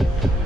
you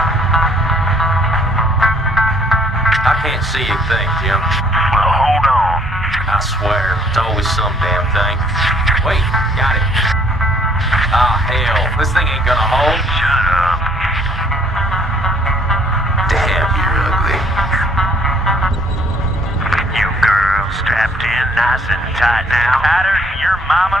nice and tight now. Tighter than your mama.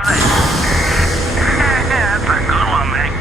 That's a good one, man.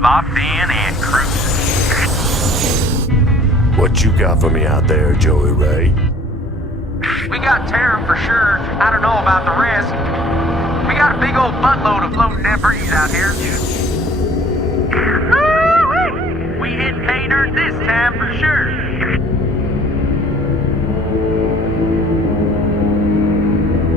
Locked in and cruising. What you got for me out there, Joey Ray? We got Terra for sure. I don't know about the rest. We got a big old buttload of floating debris out here. We hit pay dirt this time for sure.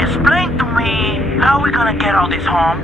Explain to me how we gonna get all this home.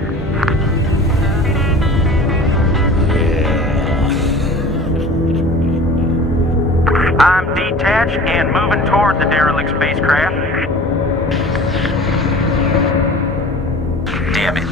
I'm detached and moving toward the derelict spacecraft.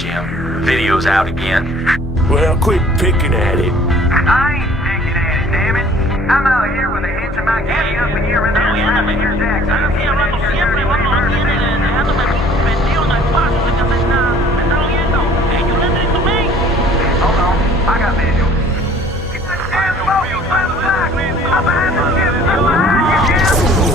Jim. Video's out again. Well, quit picking at it. I ain't picking at it, damn it. I'm out here with a hitch of my kitty up in here and there slapping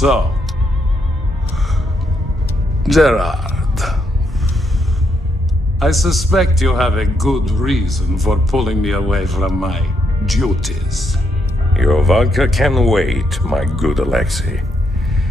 So, Gerard, I suspect you have a good reason for pulling me away from my duties. Your vodka can wait, my good Alexei.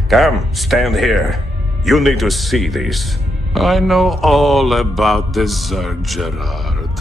Come, stand here. You need to see this. I know all about Zerg, Gerard.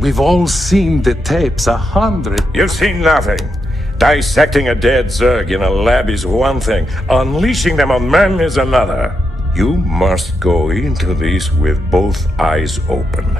We've all seen the tapes a hundred. You've seen nothing. Dissecting a dead Zerg in a lab is one thing, unleashing them on men is another. You must go into this with both eyes open.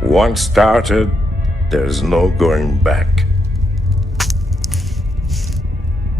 Once started, there's no going back.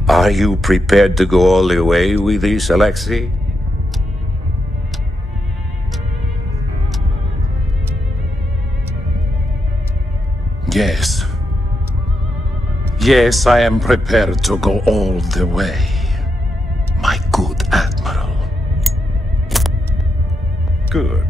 Are you prepared to go all the way with this, Alexei? Yes. Yes, I am prepared to go all the way. My good Admiral. Good.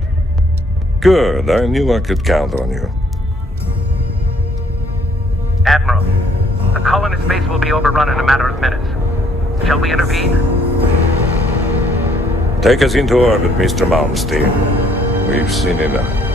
Good. I knew I could count on you. Admiral, the colonist base will be overrun in a matter of minutes. Shall we intervene? Take us into orbit, Mr. Malmsteen. We've seen enough.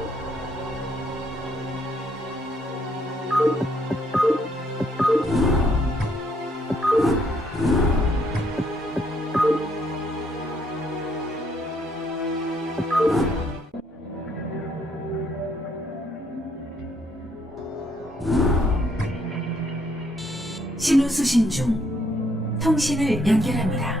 수신 중. 통신을 연결합니다.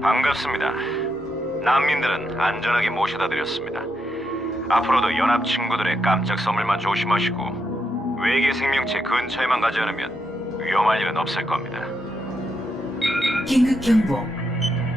반갑습니다. 난민들은 안전하게 모셔다 드렸습니다. 앞으로도 연합 친구들의 깜짝 선물만 조심하시고 외계 생명체 근처에만 가지 않으면 위험할 일은 없을 겁니다. 긴급 경보.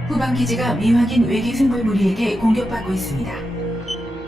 후방 기지가 미확인 외계 생물 무리에게 공격받고 있습니다.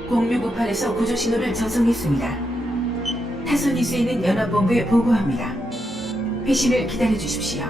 0698에서 구조 신호를 전송했습니다. 타선이 쓰이는 연합본부에 보고합니다. 회신을 기다려 주십시오.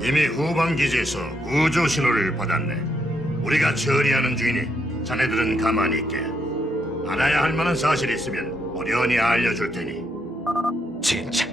이미 후방 기지에서 구조 신호를 받았네. 우리가 처리하는 중이니 자네들은 가만히 있게. 알아야 할 만한 사실이 있으면 어련히 알려줄 테니. 진짜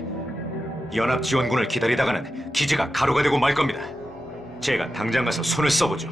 연합 지원군을 기다리다가는 기지가 가루가 되고 말 겁니다. 제가 당장 가서 손을 써보죠.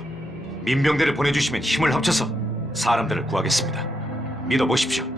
민병대를 보내주시면 힘을 합쳐서 사람들을 구하겠습니다. 믿어보십시오.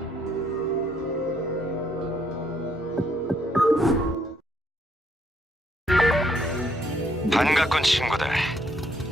친구들.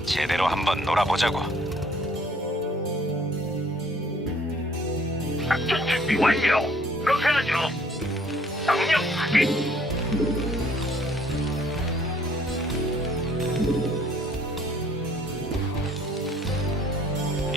제대로 한번 놀아보자고. 작전 준비 완료. 그렇게 하죠. 명령 확인.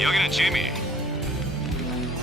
여기는 재미.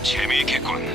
재미있겠군.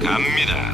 갑니다.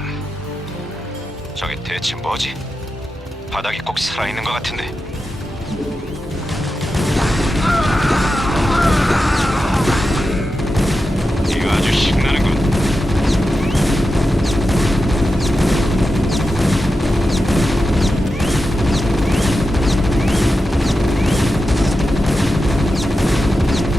저게 대체 뭐지? 바닥이 꼭 살아있는 것 같은데.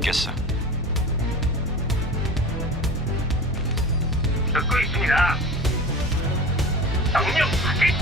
있겠어. 듣고 있습니다. 명령 확인.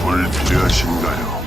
불필요하신가요?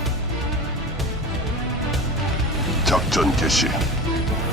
작전 개시.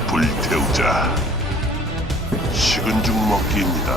불태우자. 식은 죽 먹기입니다.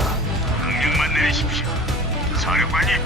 명령만 내리십시오. 사령관님.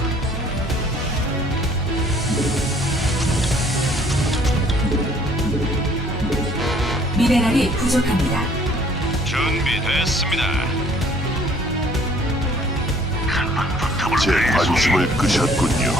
미네랄이 부족합니다. 준비됐습니다. 붙어볼 제 관심을 끄셨군요.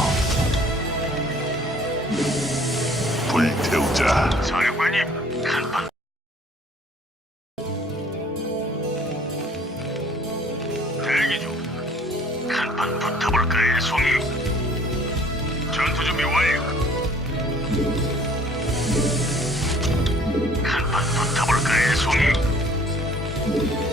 불태우자. 사령관님. 한판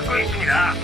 듣고 있습니다.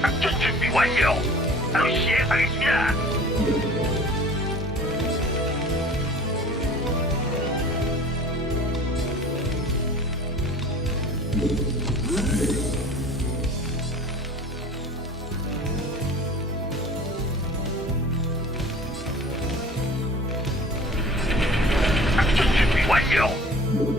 작전 준비 완료. 바로 시행하겠습니다.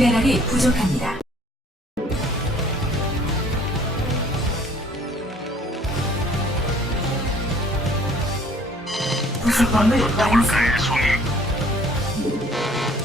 미네랄이 부족합니다. 부속범을 완성.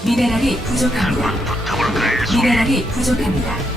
미네랄이 부족합니다. 미네랄이 부족합니다.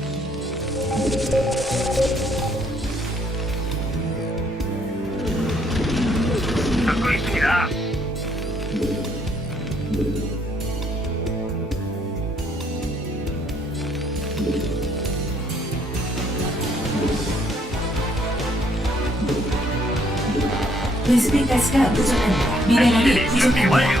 베스핀 가스가 부족합니다. 미네랄이 SCB 준비 부족합니다. 완료.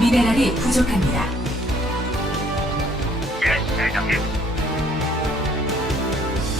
미네랄이 부족합니다. 예, 대장님.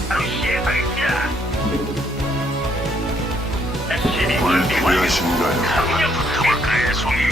바로 시행하겠습니다. SCB 뭘 준비 완료. 필요하신가요? 강력 붙어볼까요, 송이?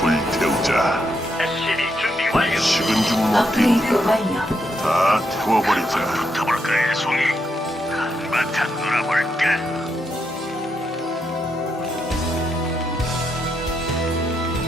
불태우자. 식은 죽 먹기. 업그레이드 완료. 다 태워버리자. 붙어볼까요, 송이? 한바탕 놀아볼까?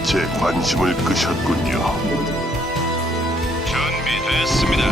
제 관심을 끄셨군요. 준비됐습니다.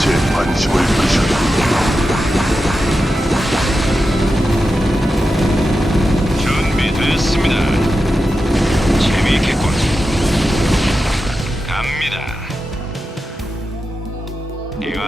제 관심을 끄셨군요. 준비됐습니다.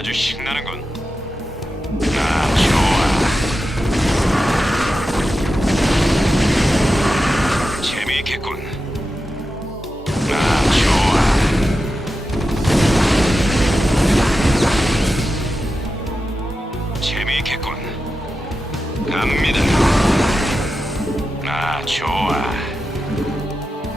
아주 신나는군.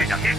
대장님.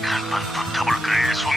한번 붙어볼까요, 송이?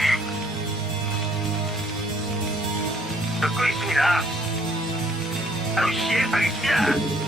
듣고 있습니다. 바로 시행하겠습니다.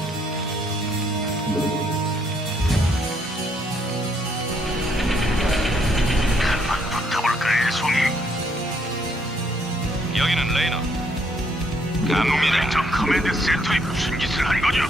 커맨드 센터에 무슨 짓을 한 거죠?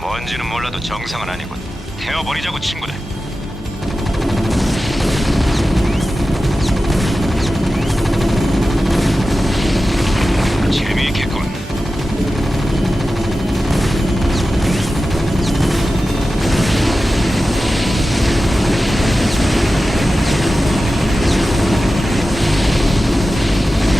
뭔지는 몰라도 정상은 아니군. 태워버리자고 친구들.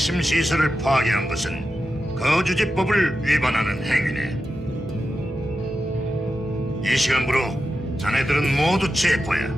핵심 시설을 파괴한 것은 거주지법을 위반하는 행위네. 이 시간부로 자네들은 모두 체포야.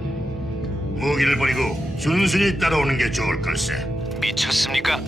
무기를 버리고 순순히 따라오는 게 좋을 걸세. 미쳤습니까?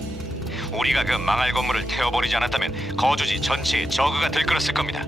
우리가 그 망할 건물을 태워버리지 않았다면 거주지 전체에 저그가 들끓었을 겁니다.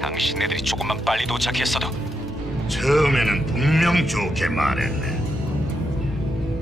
당신네들이 조금만 빨리 도착했어도 처음에는 분명 좋게 말했네.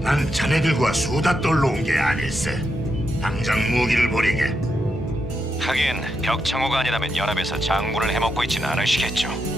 난 자네들과 수다 떨러 온 게 아닐세. 당장 무기를 버리게. 하긴 벽창호가 아니라면 연합에서 장군을 해먹고 있지는 않으시겠죠.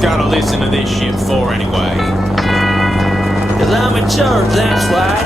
Gotta listen to this shit for anyway? Cause I'm in charge, that's why.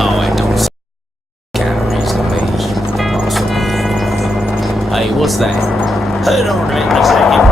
Oh, that don't s- kind of reason to me. Possibly. Hey, what's that? Hold on a minute a second.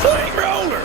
Swing roller.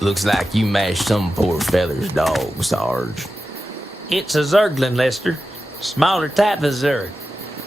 Looks like you mashed some poor feather's dog, Sarge. It's a Zerglin, Lester. Smaller type of Zerg.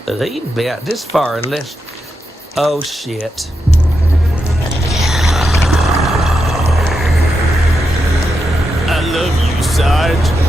But they even be out this far unless. Oh shit. I love you, Sarge.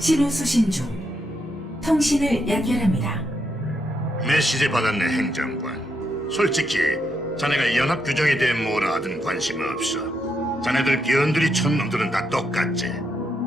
신호 수신 중. 통신을 연결합니다. 메시지 받았네 행정관. 솔직히 자네가 연합 규정에 대해 뭐라 하든 관심 없어. 자네들 비언들이 천 놈들은 다 똑같지.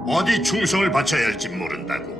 어디 충성을 바쳐야 할지 모른다고.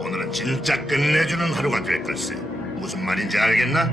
오늘은 진짜 끝내주는 하루가 될 걸세. 무슨 말인지 알겠나?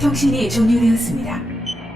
통신이 종료되었습니다.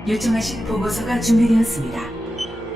요청하신 보고서가 준비되었습니다.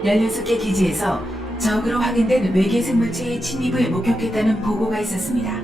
16개 기지에서 적으로 확인된 외계 생물체의 침입을 목격했다는 보고가 있었습니다.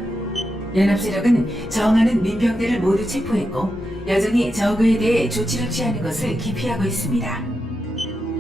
연합 세력은 정하는 민병대를 모두 체포했고 여전히 적에 대해 조치를 취하는 것을 기피하고 있습니다.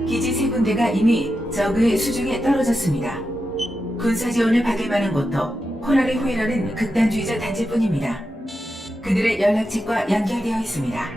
기지 세 군데가 이미 적의 수중에 떨어졌습니다. 군사 지원을 받을 만한 곳도 코랄의 호이라는 극단주의자 단체뿐입니다. 그들의 연락책과 연결되어 있습니다.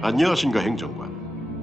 안녕하신가 행정관.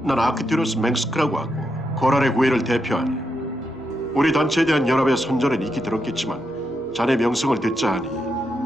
난 아크티로스 맹스크라고 하고 코랄의 구애를 대표하니 우리 단체에 대한 연합의 선전은 익히 들었겠지만 자네 명성을 듣자 하니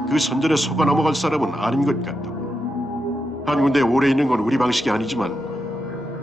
그 선전에 속아 넘어갈 사람은 아닌 것 같다고. 한 군데 오래 있는 건 우리 방식이 아니지만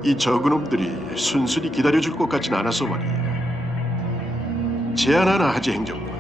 이 적은 놈들이 순순히 기다려줄 것 같진 않아서 말이야. 제안 하나 하지 행정관.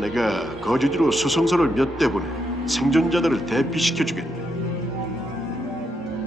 내가 거주지로 수송선을 몇 대 보내 생존자들을 대피시켜 주겠네.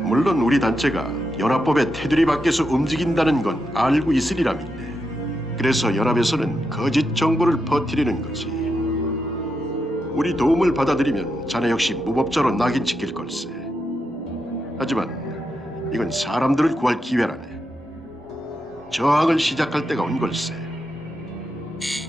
물론 우리 단체가 연합법의 테두리 밖에서 움직인다는 건 알고 있으리라 믿네. 그래서 연합에서는 거짓 정보를 퍼뜨리는 거지. 우리 도움을 받아들이면 자네 역시 무법자로 낙인 찍힐 걸세. 하지만 이건 사람들을 구할 기회라네. 저항을 시작할 때가 온 걸세.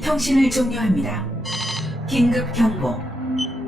통신을 종료합니다. 긴급 경보.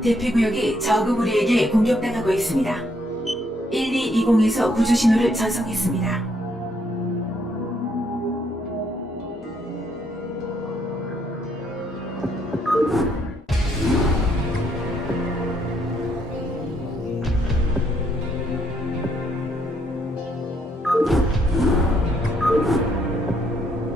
대피구역이 저그 무리에게 공격당하고 있습니다. 1220에서 구조 신호를 전송했습니다.